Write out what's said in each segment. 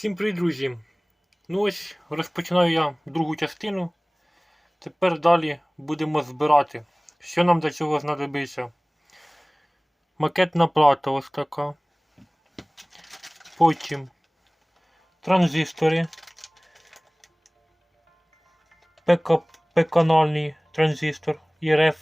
Всім привіт, друзі! Ну ось розпочинаю я другу частину. Тепер далі будемо збирати. Що нам для цього знадобиться? Макетна плата ось така. Потім транзистори. ПК-канальний транзистор IRF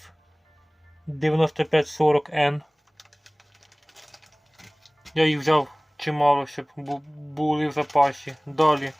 9540N. Я їх взяв чимало, щоб були в запасі. Далі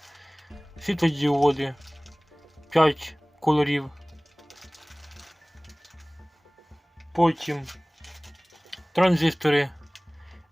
світлодіоди 5 кольорів. Потім транзистори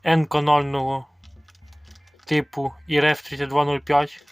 N-канального типу IRF 3205.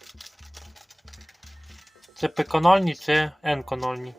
Це P-канальні, це N-канальні.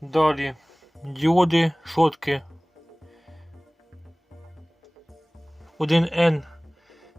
Далі діоди, шотки 1N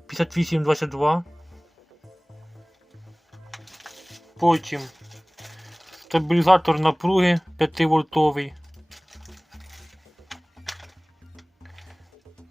5822. Потім стабілізатор напруги 5 вольтовий.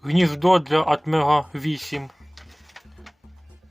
Гніздо для Atmega 8.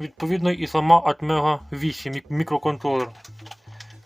Відповідно і сама Atmega 8 мікроконтролер.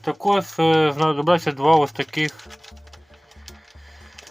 Також е, знадобляться два ось таких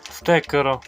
стекера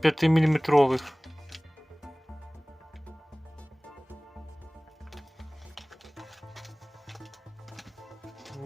5 мм.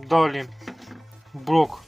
Далі блок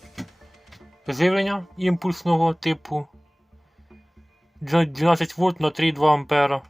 живлення імпульсного типу 12 вольт на 3,2 ампера.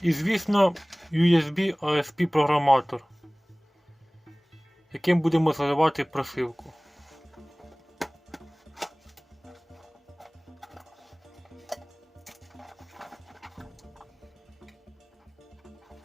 І звісно USB ASP програматор, яким будемо заливати прошивку.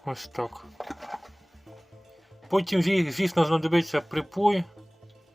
Ось так. Потім, звісно, знадобиться припой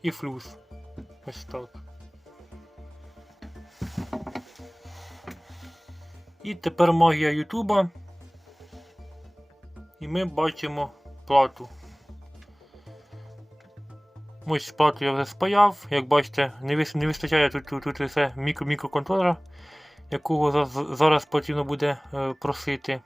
і флюс. Ось так. І тепер магія Ютуба. І ми бачимо плату. Ось плату я вже спаяв. Як бачите, не, вис- не вистачає тут, тут, тут все мікро, мікроконтролера, якого за- за- зараз потрібно буде е, просити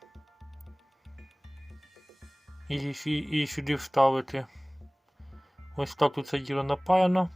і, і, сюди вставити. Ось так тут це діло напаяно.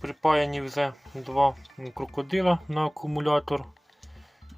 Припаяні вже два крокодила на акумулятор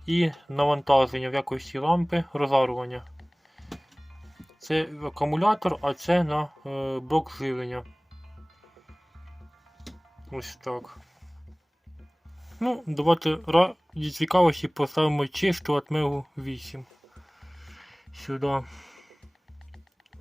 і навантаження в якості лампи розарування. Це акумулятор, а це на е, блок живлення. Ось так. Ну, давайте раді цікавості поставимо чисту атмегу 8 сюди.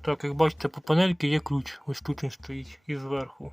Так, як бачите, по панельці є ключ. Ось тут він стоїть і зверху.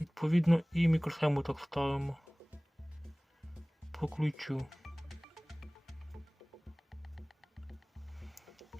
Відповідно, і мікросхему так ставимо. По ключу.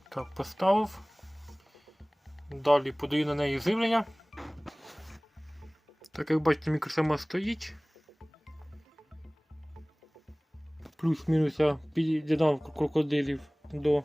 Так, поставив. Далі подаю на неї живлення. Так, як бачите, мікросхема стоїть. Плюс-мінус я під'єднав крокодилів до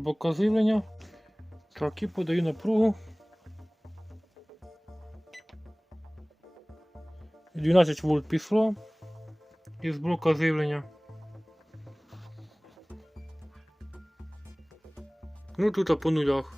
бока живлення. Так, і подаю напругу. 12 вольт пішло із блока живлення. Ну тут по нулях.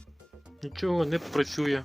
Нічого не працює.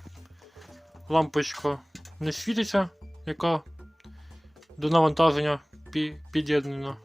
Лампочка не світиться, яка до навантаження під'єднана.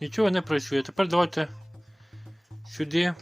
Нічого не працює. Тепер давайте сюди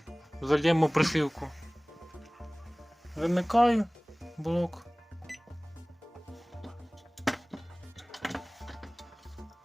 зальємо прошивку. Вимикаю блок.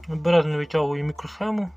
Обережно витягую мікросхему.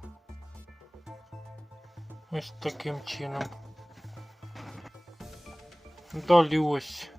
Ось таким чином. Далі ось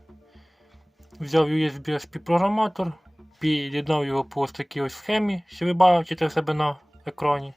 взяв USB SP програматор, під'єднав його по ось такій ось схемі, що ви бачите в себе на екрані.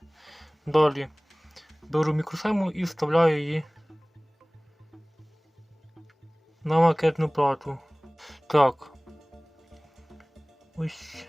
Далі беру мікросхему і вставляю її на макетну плату. Так. Ось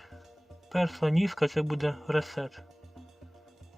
перша ніжка це буде ресет.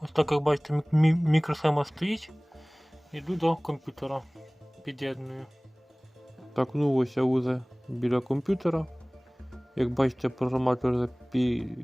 Ось так як бачите, мі- мі- мікросхема стоїть. Йду до комп'ютера. Під'єдную. Так, ну ось я уже біля комп'ютера. Як бачите, програматор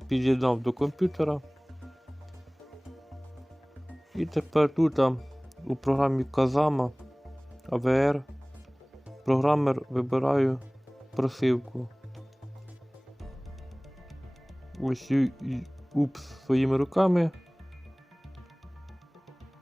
під'єднав до комп'ютера. І тепер тут у програмі Kazama AVR програмер вибираю просивку. Ось упс своїми руками.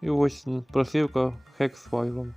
І ось просивка хекс файлом.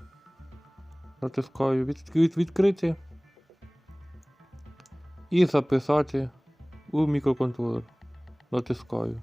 Натискаю від, відкрити і записати у мікроконтролер. Натискаю.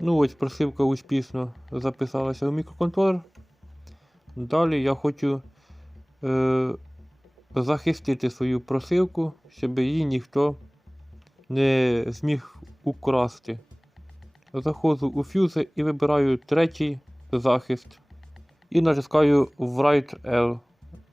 Ну ось просивка успішно записалася у мікроконтролер. Далі я хочу е, захистити свою просивку, щоб її ніхто не зміг украсти. Заходжу у Fuse і вибираю третій захист. І натискаю Write L.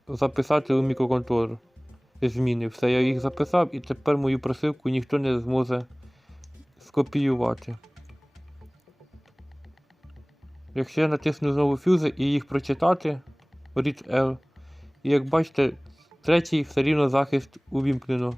Записати у мікроконтролер. Зміни. Все, я їх записав і тепер мою просивку ніхто не зможе скопіювати. Якщо я натисну знову фюзи і їх прочитати, Read L, і як бачите, третій все рівно захист увімкнено.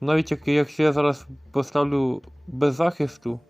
Навіть якщо я зараз поставлю без захисту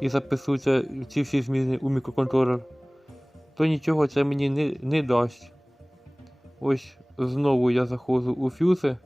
і це, ці всі зміни у мікроконтролер, то нічого це мені не, не дасть. Ось знову я заходжу у фюзи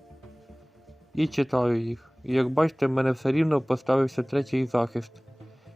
і читаю їх. І як бачите, в мене все рівно поставився третій захист.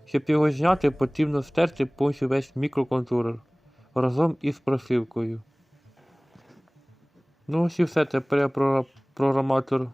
Щоб його зняти, потрібно стерти повністю весь мікроконтролер разом із просилкою. Ну ось і все, тепер я програматор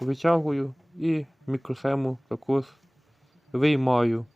витягую і мікросхему також виймаю.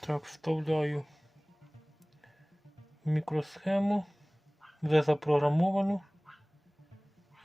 Так, вставляю мікросхему, вже запрограмовану,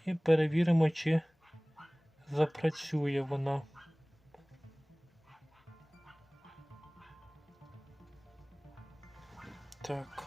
і перевіримо, чи запрацює вона. Так.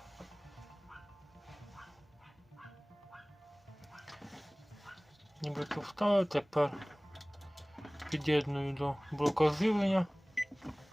Нібито вставив, тепер під'єдную до блока живлення.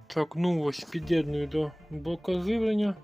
Так, ну ось під'єдную до блока живлення.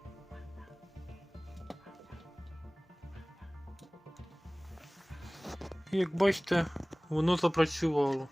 І як бачите, воно запрацювало.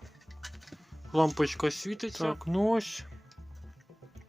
Лампочка світиться. Так, нож.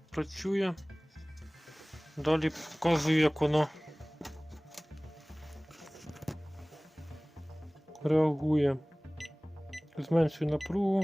Працює. Далі показую, як воно реагує. Зменшую напругу.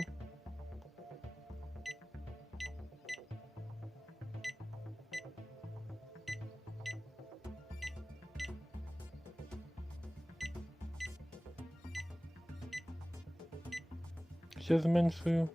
Ще зменшую.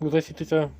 Засвітиться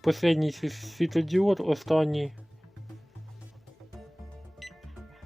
Последній сві- світлодіод, останній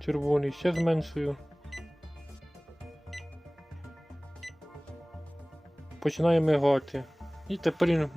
червоний, ще зменшую. Починає мигати. І тепер він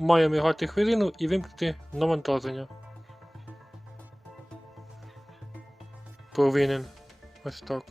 має мигати хвилину і вимкнути навантаження. Повинен. Ось так.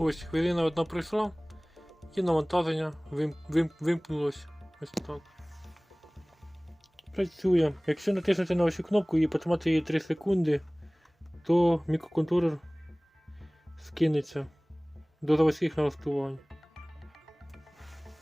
Ось хвилина одна пройшла, і навантаження вим, вим, вимкнулось. Ось так. Працює. Якщо натиснути на цю кнопку і потримати її 3 секунди, то мікроконтролер скинеться до заводських налаштувань.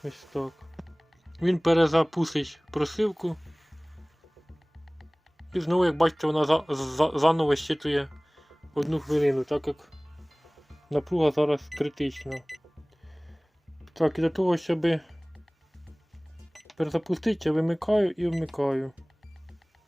Ось так. Він перезапустить просивку. І знову, як бачите, вона за, за, заново щитує одну хвилину, так як напруга зараз критична. Так, і для того, щоб Тепер запустити, я вимикаю і вмикаю.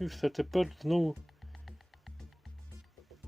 І все, тепер знову.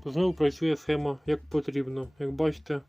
Знову працює схема як потрібно. Як бачите,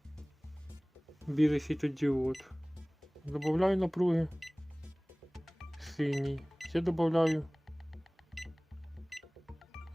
білий світодіод. Добавляю напруги. Синій. Ще додаю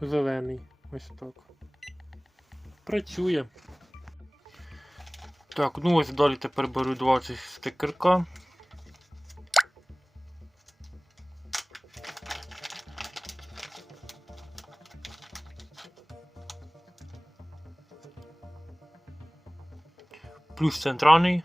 зелений. Ось так. Працює. Так, ну ось далі тепер беру 20 стикерка. Плюс центральний.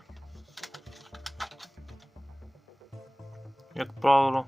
Як правило.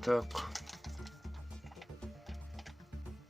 Так.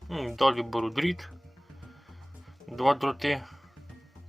Ну, Далі беру дріт. Два дроти.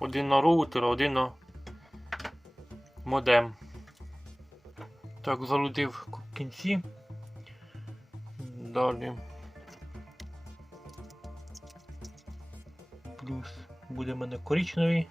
Один на роутер, один на модем. Так, залудив кінці. Далі. Плюс буде в мене коричневий.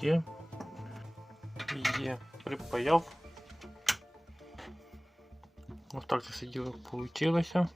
Є. Є. Припаяв. Ось так це все діло вийшло.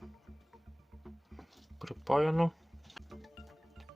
Припаяно.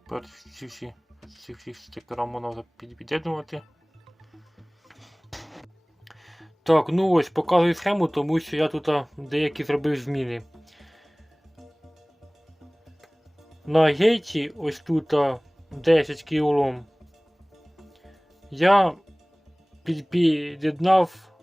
Тепер ці всі, ці всі стикера можна під'єднувати. Так, ну ось показую схему, тому що я тут деякі зробив зміни. На гейті ось тут 10 кілом я під- під'єднав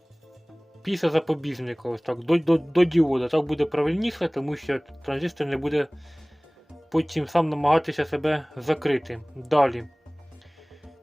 після запобіжника ось так, до, до, до діода. Так буде правильніше, тому що транзистор не буде потім сам намагатися себе закрити. Далі.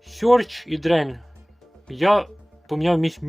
Search і Drain я поміняв міс-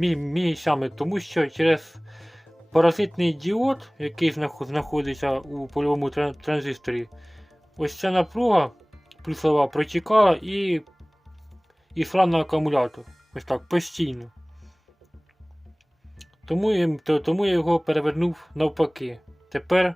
тому що через паразитний діод, який знаходиться у польовому транзисторі, ось ця напруга плюсова протікала і, і йшла на акумулятор. Ось так, постійно. Тому я, то- тому я його перевернув навпаки. Тепер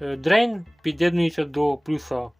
е, Drain під'єднується до плюса,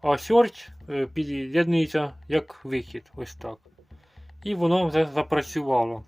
а Search е, під'єднується як вихід. Ось так. І воно вже запрацювало.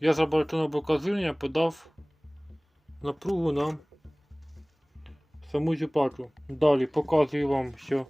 Я з лабораторного блока подав напругу на саму цю плату. Далі показую вам, що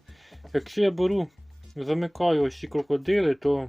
якщо я беру, замикаю ось ці крокодили, то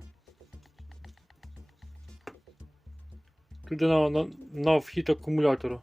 туди на, на, на вхід акумулятора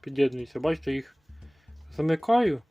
під'єднується. Бачите, їх замикаю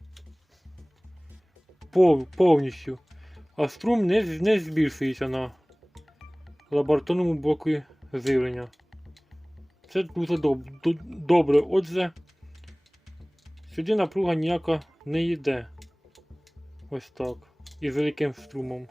пов, повністю, а струм не, не збільшується на лабораторному блоку живлення. Це дуже доб, ду- добре. Отже, сюди напруга ніяка не йде. Ось так. Із великим струмом.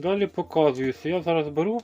Далі показую, що я зараз беру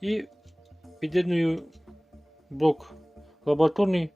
і під'єдную блок лабораторний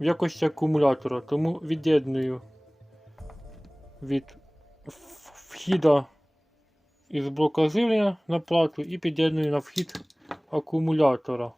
в якості акумулятора, тому від'єдную від вхіда із блока живлення на плату і під'єдную на вхід акумулятора.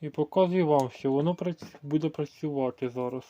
І показую вам, що воно буде працювати зараз.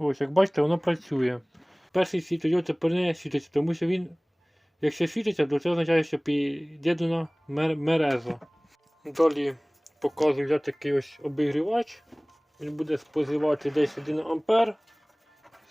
Ось, як бачите, воно працює. Перший світодіод тепер не світиться, тому що він, якщо світиться, то це означає, що під'єднана мер- мережа. Далі показую я такий ось обігрівач. Він буде споживати десь 1 ампер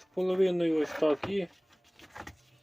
з половиною ось так. І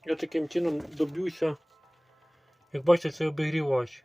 я таким чином доб'юся, як бачите, це обігрівач.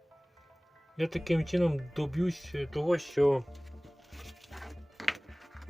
Я таким чином доб'юсь того, що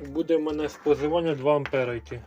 буде в мене споживання 2 ампера йти.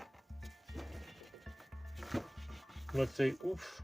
На цей упс.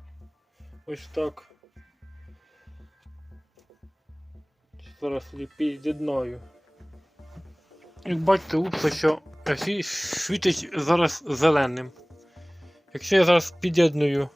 Ось так. Зараз під'єднаю. Як бачите, упс, що світить зараз зеленим. Якщо я зараз під'єдную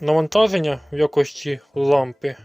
навантаження в якості лампи.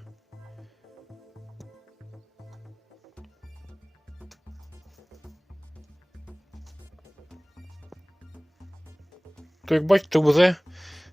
То як бачите, вже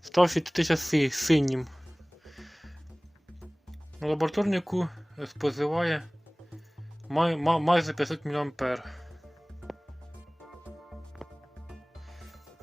став світитися си- синім. лабораторнику споживає май, ма- майже 500 мА.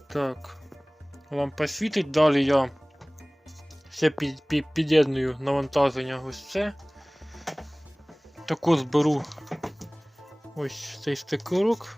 Так. Лампа світить, далі я ще під, під, під'єдную навантаження ось це. Також беру ось цей стикерок,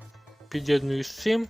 під'єдную з цим.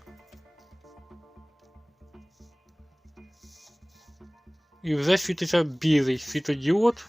І вже світиться білий світодіод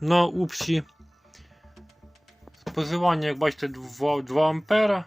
на упсі. Споживання, як бачите, 2, 2 ампера.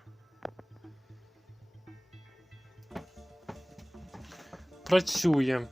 Працює.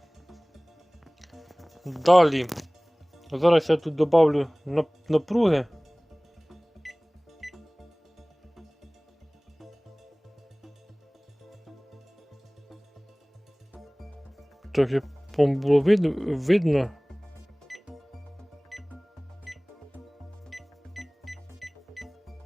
Далі. Зараз я тут добавлю нап- напруги. Так, щоб вам було видно, видно.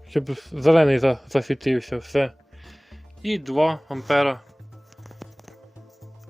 Щоб зелений за, засвітився, все. І 2 ампера.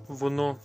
Воно,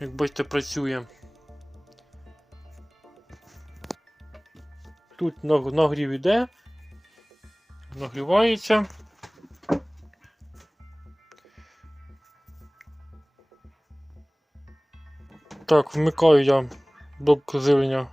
як бачите, працює. Тут нагрів іде. Нагрівається. Так, вмикаю я блок живлення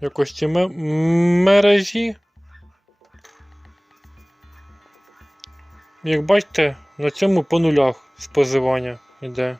якості мережі. Як бачите, на цьому по нулях споживання йде.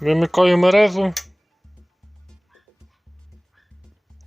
Вимикаю мережу.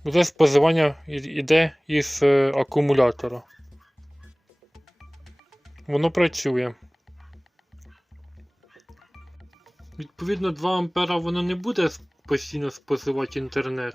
Вже споживання іде із е, акумулятора. Воно працює. Відповідно, 2 ампера воно не буде постійно споживати інтернет.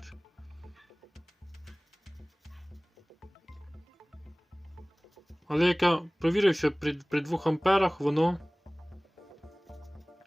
Але як я провірив, що при, при 2 амперах воно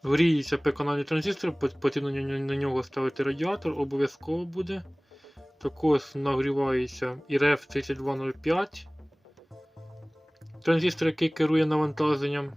гріється переконання транзистор, пот- потрібно на нього ставити радіатор, обов'язково буде. Також нагрівається і RF 3205. Транзистор, який керує навантаженням.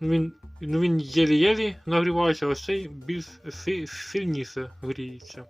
Ну, Він, ну він єлі-єлі нагрівається, а цей більш си- сильніше гріється.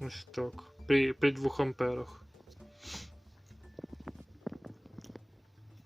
Ось так. При, при 2 амперах.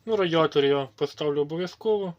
Ну, радіатор я поставлю обов'язково.